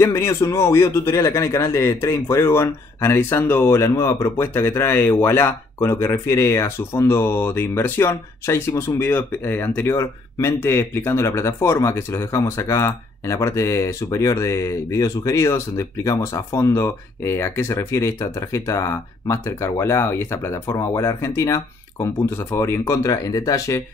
Bienvenidos a un nuevo video tutorial acá en el canal de Trading for Everyone analizando la nueva propuesta que trae Walla con lo que refiere a su fondo de inversión. Ya hicimos un video eh, anteriormente explicando la plataforma que se los dejamos acá en la parte superior de videos sugeridos donde explicamos a fondo eh, a qué se refiere esta tarjeta Mastercard Walla y esta plataforma Walla Argentina con puntos a favor y en contra en detalle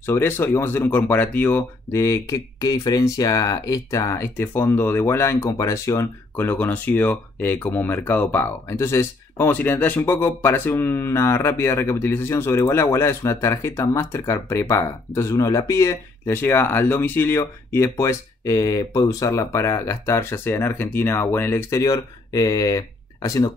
sobre eso y vamos a hacer un comparativo de qué, diferencia esta, este fondo de Walla en comparación con lo conocido eh, como mercado pago. Entonces vamos a ir en detalle un poco para hacer una rápida recapitalización sobre Walla. Walla es una tarjeta Mastercard prepaga. Entonces uno la pide, le llega al domicilio y después eh, puede usarla para gastar ya sea en Argentina o en el exterior eh, haciendo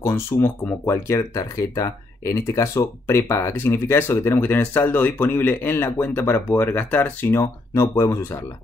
consumos como cualquier tarjeta en este caso prepaga. ¿Qué significa eso? Que tenemos que tener saldo disponible en la cuenta para poder gastar, si no, no podemos usarla.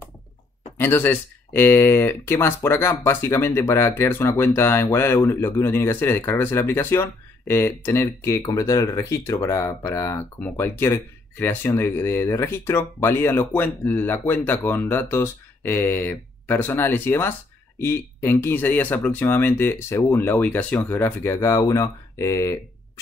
Entonces, eh, ¿qué más por acá? Básicamente para crearse una cuenta en Walla lo que uno tiene que hacer es descargarse la aplicación, eh, tener que completar el registro para, como cualquier creación de, registro, validan los la cuenta con datos eh, personales y demás. Y en 15 días aproximadamente, según la ubicación geográfica de cada uno,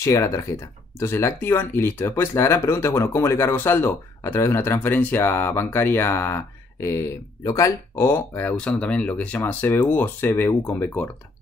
llega la tarjeta. Entonces la activan y listo. Después la gran pregunta es, bueno, ¿cómo le cargo saldo? A través de una transferencia bancaria eh, local o eh, usando también lo que se llama CBU o CBU con B corta.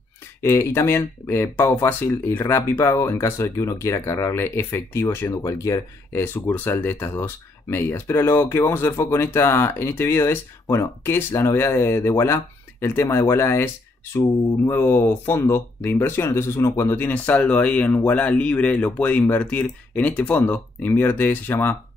Eh, y también pago fácil y y pago en caso de que uno quiera cargarle efectivo yendo a cualquier sucursal de estas dos medidas. Pero lo que vamos a hacer foco en, esta, en este video es, bueno, ¿qué es la novedad de, de Walla? El tema de Walla es su nuevo fondo de inversión. Entonces uno cuando tiene saldo ahí en Walla libre lo puede invertir en este fondo. Invierte, se llama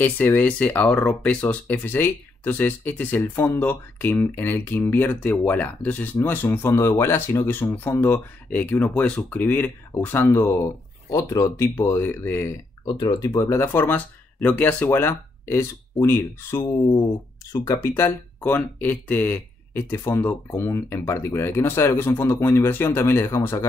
SBS Ahorro Pesos FCI. Entonces este es el fondo que, en el que invierte Walla. Entonces no es un fondo de Walla, sino que es un fondo eh, que uno puede suscribir usando otro tipo de, otro tipo de plataformas. Lo que hace Walla es unir su, su capital con este este fondo común en particular. El que no sabe lo que es un fondo común de inversión, también les dejamos acá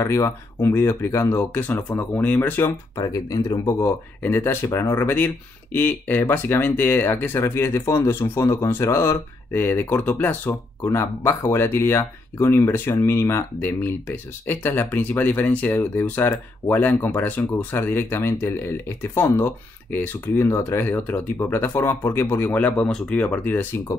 arriba un video explicando qué son los fondos comunes de inversión, para que entre un poco en detalle para no repetir. Y eh, básicamente a qué se refiere este fondo, es un fondo conservador eh, de, corto plazo, con una baja volatilidad y con una inversión mínima de mil pesos. Esta es la principal diferencia de, usar Walla en comparación con usar directamente este fondo, eh, suscribiendo a través de otro tipo de plataformas. ¿Por qué? Porque en Walla podemos suscribir a partir de 5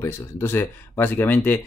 pesos. Entonces, básicamente,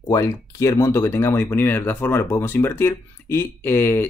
cualquier monto que tengamos disponible en la plataforma lo podemos invertir. Y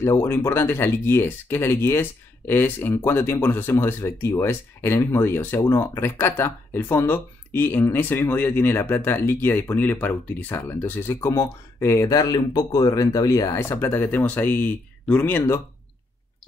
lo importante es la liquidez. ¿Qué es la liquidez? es en cuánto tiempo nos hacemos de ese efectivo, es en el mismo día, o sea, uno rescata el fondo y en ese mismo día tiene la plata líquida disponible para utilizarla. Entonces es como eh, darle un poco de rentabilidad a esa plata que tenemos ahí durmiendo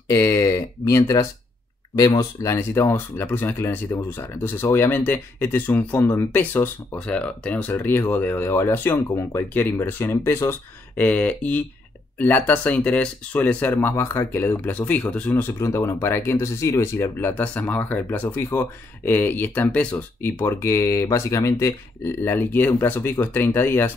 eh, mientras vemos, la necesitamos la próxima vez que la necesitemos usar. Entonces, obviamente, este es un fondo en pesos, o sea, tenemos el riesgo de, evaluación como en cualquier inversión en pesos, eh, y la tasa de interés suele ser más baja que la de un plazo fijo. Entonces uno se pregunta, bueno, ¿para qué entonces sirve si la, tasa es más baja que el plazo fijo eh, y está en pesos? Y porque básicamente la liquidez de un plazo fijo es 30 días,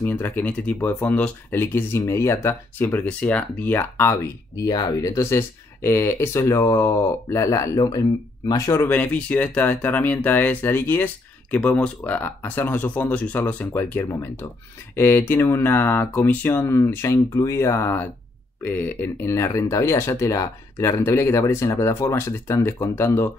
mientras que en este tipo de fondos la liquidez es inmediata siempre que sea día hábil. Día hábil. Entonces eh, eso es lo, el mayor beneficio de esta, esta herramienta es la liquidez que podemos hacernos esos fondos y usarlos en cualquier momento. Eh, tiene una comisión ya incluida eh, en, la rentabilidad, ya te la, de la rentabilidad que te aparece en la plataforma, ya te están descontando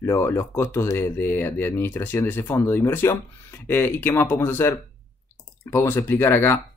los costos de, administración de ese fondo de inversión. Eh, ¿Y qué más podemos hacer? Podemos explicar acá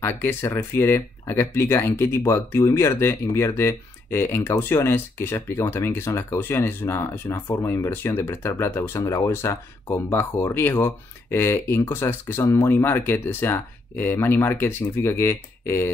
a qué se refiere, acá explica en qué tipo de activo invierte, invierte eh, en cauciones, que ya explicamos también qué son las cauciones, es una, es una, forma de inversión de prestar plata usando la bolsa con bajo riesgo, eh, y en cosas que son money market, o sea, eh, money market significa que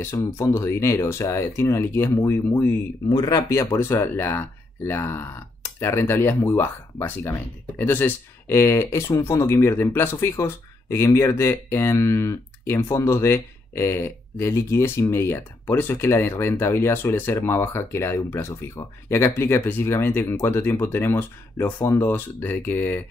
son fondos de dinero, o sea, tiene una liquidez muy, muy, muy rápida, por eso la, la, la rentabilidad es muy baja, básicamente. Entonces, es un fondo que invierte en plazos fijos, que invierte en, en fondos de eh, de liquidez inmediata. Por eso es que la rentabilidad suele ser más baja que la de un plazo fijo. Y acá explica específicamente en cuánto tiempo tenemos los fondos desde que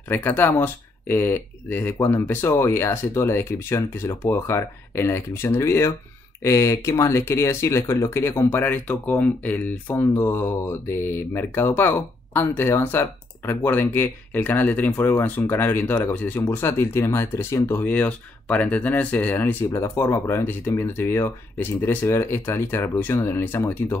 rescatamos, eh, desde cuándo empezó y hace toda la descripción que se los puedo dejar en la descripción del video. Eh, ¿Qué más les quería decir? Les, los quería comparar esto con el fondo de mercado pago. Antes de avanzar, Recuerden que el canal de Trading Forever es un canal orientado a la capacitación bursátil, tiene más de 300 videos para entretenerse de análisis de plataforma. Probablemente si estén viendo este video les interese ver esta lista de reproducción donde analizamos distintos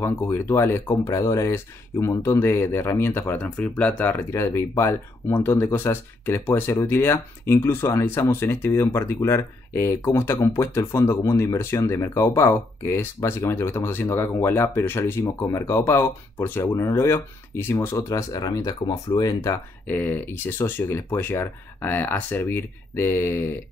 bancos virtuales, compra de dólares y un montón de, herramientas para transferir plata, retirar de PayPal, un montón de cosas que les puede ser de utilidad. Incluso analizamos en este video en particular eh, cómo está compuesto el fondo común de inversión de Mercado Pago, que es básicamente lo que estamos haciendo acá con Wallap, pero ya lo hicimos con Mercado Pago, por si alguno no lo vio. Hicimos otras herramientas como Afluenta eh, y Socio que les puede llegar a servir de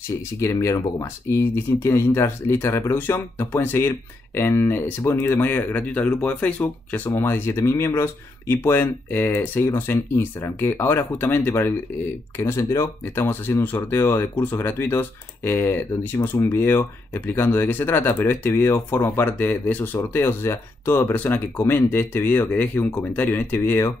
si, quieren mirar un poco más. Y tienen distintas listas de reproducción. Nos pueden seguir en. Eh, se pueden unir de manera gratuita al grupo de Facebook. Ya somos más de 7.000 miembros. Y pueden eh, seguirnos en Instagram. Que ahora, justamente, para el eh, que no se enteró, estamos haciendo un sorteo de cursos gratuitos. donde hicimos un video explicando de qué se trata. Pero este video forma parte de esos sorteos. O sea, toda persona que comente este video, que deje un comentario en este video,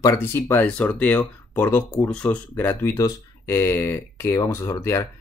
participa del sorteo por dos cursos gratuitos eh, que vamos a sortear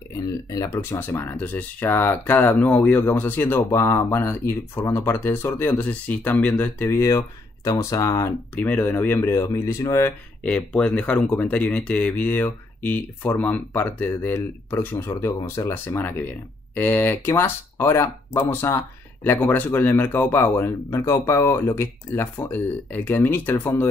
en, la próxima semana. Entonces ya cada nuevo video que vamos haciendo van a ir formando parte del sorteo. Entonces si están viendo este video, estamos a primero de noviembre de 2019, eh, pueden dejar un comentario en este video y forman parte del próximo sorteo como ser la semana que viene. Eh, ¿Qué más? Ahora vamos a la comparación con el mercado pago. En el mercado pago lo que el, que administra el fondo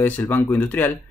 es el Banco Industrial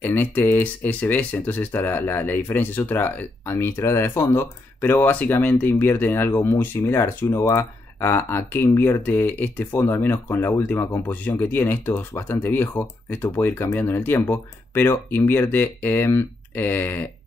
en este es SBS, entonces está la, la, diferencia, es otra eh, administradora de fondo, pero básicamente invierte en algo muy similar. Si uno va a, a, qué invierte este fondo, al menos con la última composición que tiene, esto es bastante viejo, esto puede ir cambiando en el tiempo, pero invierte en, eh,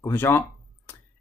¿cómo se llama?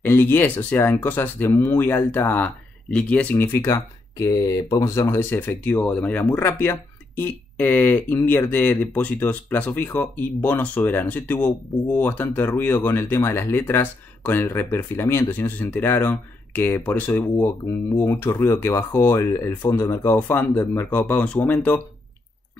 En liquidez, o sea, en cosas de muy alta liquidez significa que podemos hacernos de ese efectivo de manera muy rápida y eh, invierte depósitos plazo fijo y bonos soberanos. Este hubo, bastante ruido con el tema de las letras, con el reperfilamiento, si no se enteraron que por eso hubo, mucho ruido que bajó el, fondo de mercado fan, del mercado pago en su momento,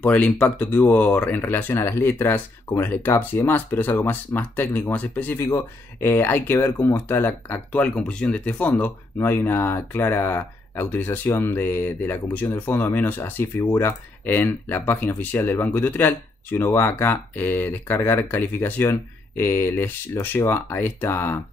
por el impacto que hubo en relación a las letras, como las caps y demás, pero es algo más, más técnico, más específico. Eh, hay que ver cómo está la actual composición de este fondo, no hay una clara la utilización de, la composición del fondo, al menos así figura en la página oficial del Banco Industrial. Si uno va acá, eh, descargar calificación, eh, les lo lleva a esta,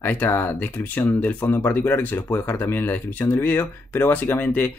a esta descripción del fondo en particular, que se los puedo dejar también en la descripción del video, pero básicamente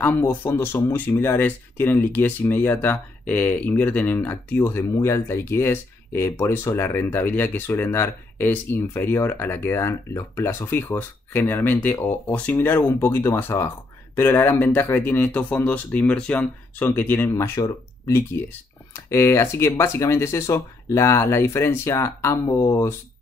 ambos fondos son muy similares, tienen liquidez inmediata, eh, invierten en activos de muy alta liquidez, eh, por eso la rentabilidad que suelen dar es inferior a la que dan los plazos fijos generalmente o, similar o un poquito más abajo. Pero la gran ventaja que tienen estos fondos de inversión son que tienen mayor liquidez. Eh, así que básicamente es eso. La, diferencia, ambos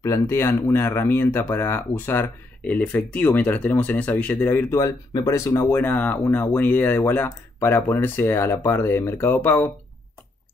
plantean una herramienta para usar el efectivo mientras tenemos en esa billetera virtual. Me parece una buena, una buena idea de Walla para ponerse a la par de Mercado Pago.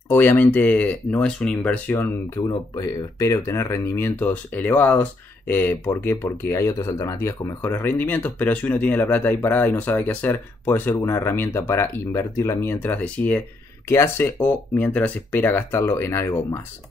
Obviamente no es una inversión que uno eh, espere obtener rendimientos elevados. Eh, ¿Por qué? Porque hay otras alternativas con mejores rendimientos, pero si uno tiene la plata ahí parada y no sabe qué hacer, puede ser una herramienta para invertirla mientras decide qué hace o mientras espera gastarlo en algo más.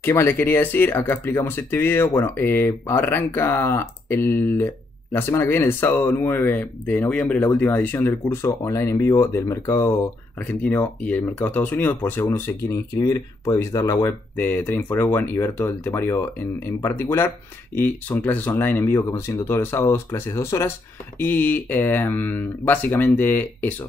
¿Qué más les quería decir? Acá explicamos este video. Bueno, eh, arranca el la semana que viene, el sábado 9 de noviembre, la última edición del curso online en vivo del mercado argentino y el mercado de Estados Unidos. Por si alguno se quiere inscribir, puede visitar la web de Train for Everyone y ver todo el temario en, particular. Y son clases online en vivo que vamos haciendo todos los sábados, clases de dos horas. Y em, básicamente eso,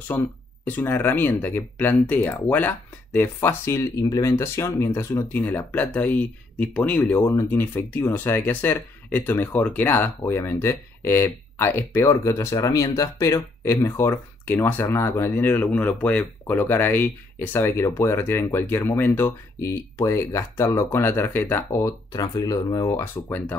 son es una herramienta que plantea Walla de fácil implementación mientras uno tiene la plata ahí disponible o uno tiene efectivo y no sabe qué hacer. Esto es mejor que nada, obviamente. Eh, es peor que otras herramientas, pero es mejor que no hacer nada con el dinero. Uno lo puede colocar ahí, eh, sabe que lo puede retirar en cualquier momento y puede gastarlo con la tarjeta o transferirlo de nuevo a su cuenta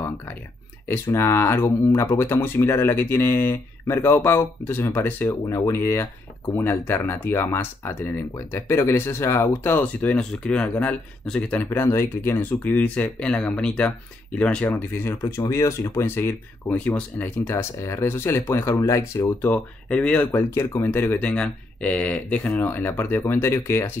bancaria es una, algo, una propuesta muy similar a la que tiene Mercado Pago, entonces me parece una buena idea como una alternativa más a tener en cuenta. Espero que les haya gustado, si todavía no se suscribieron al canal, no sé qué están esperando ahí, cliquen en suscribirse, en la campanita y le van a llegar notificaciones en los próximos videos y nos pueden seguir, como dijimos, en las distintas eh, redes sociales, pueden dejar un like si les gustó el video y cualquier comentario que tengan, eh, déjenlo en la parte de comentarios que así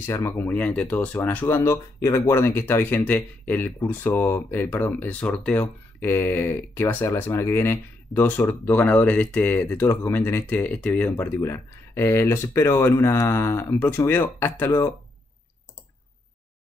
se arma comunidad entre todos se van ayudando y recuerden que está vigente el curso, el, perdón, el sorteo eh, que va a ser la semana que viene, dos, dos ganadores de, este, de todos los que comenten este, este video en particular. Eh, los espero en una, un próximo video. Hasta luego.